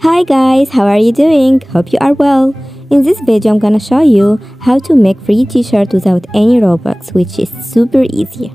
Hi guys, how are you doing? Hope you are well. In this video, I'm gonna show you how to make free t-shirt without any Robux, which is super easy.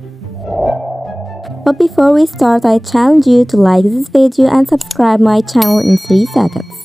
But before we start, I challenge you to like this video and subscribe my channel in 3 seconds.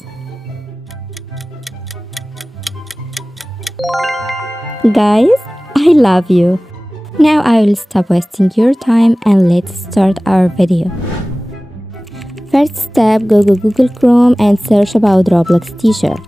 Guys, I love you. Now I will stop wasting your time and let's start our video. First step, go to Google Chrome and search about Roblox t-shirt.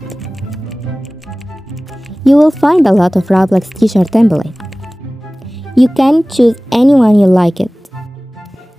You will find a lot of Roblox t-shirt templates. You can choose any one you like it.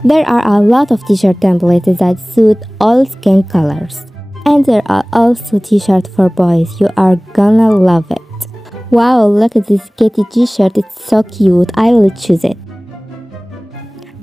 There are a lot of t-shirt templates that suit all skin colors. And there are also t-shirts for boys. You are gonna love it. Wow, look at this kitty t-shirt. It's so cute. I will choose it.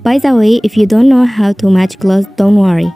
By the way, if you don't know how to match clothes, don't worry.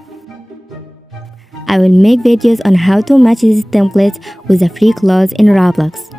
I will make videos on how to match these templates with the free clothes in Roblox.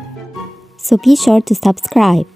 So be sure to subscribe.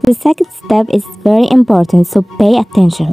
The second step is very important, so pay attention.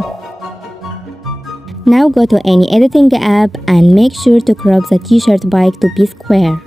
Now go to any editing app and make sure to crop the t-shirt bike to be square.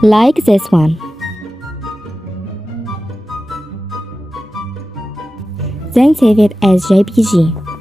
Like this one. Then save it as JPG.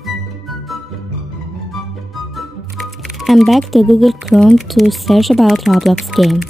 I'm back to Google Chrome to search about Roblox game.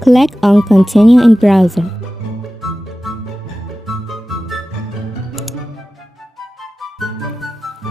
Click on Continue in browser.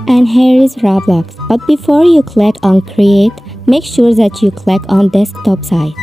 And here is Roblox. But before you click on Create, make sure that you click on Desktop side.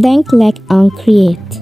Then click on Create.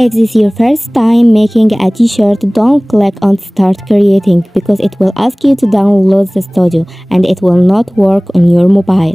If this is your first time making a t-shirt, don't click on Start Creating because it will ask you to download the studio and it will not work on your mobile.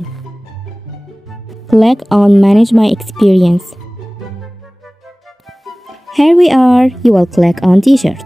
Click on Manage My Experience. Here we are, you will click on t-shirt.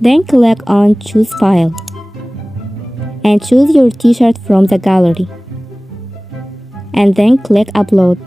Then click on Choose File and choose your t-shirt from the gallery and then click upload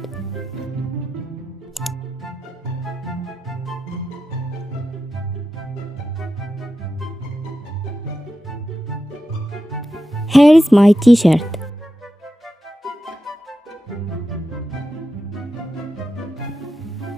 Here is my t-shirt.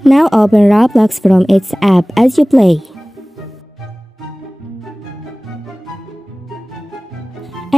Now open Roblox from its app as you play.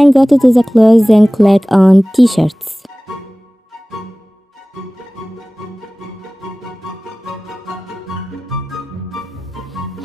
And go to the clothes and click on t-shirts.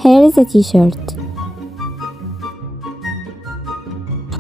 Here is a t-shirt.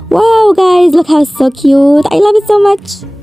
Wow guys, look how so cute. I love it so much.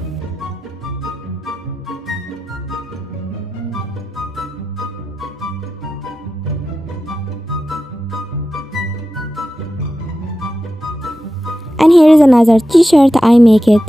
And here is another t-shirt I make it.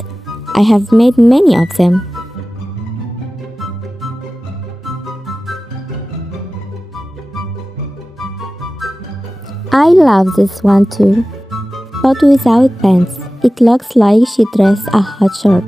I have made many of them. I love this one too. But without pants, it looks like she dressed a hot shirt.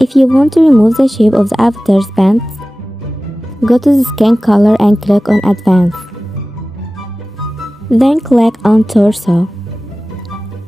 If you want to remove the shape of the avatar's pants, go to the skin color and click on advance. Then click on torso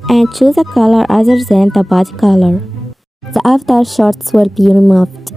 and choose a color other than the body color. The avatar shorts will be removed.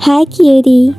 Hi cutie!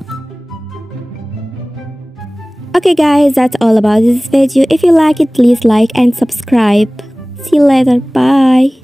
Okay guys, that's all about this video. If you like it, please like and subscribe. See you later. Bye.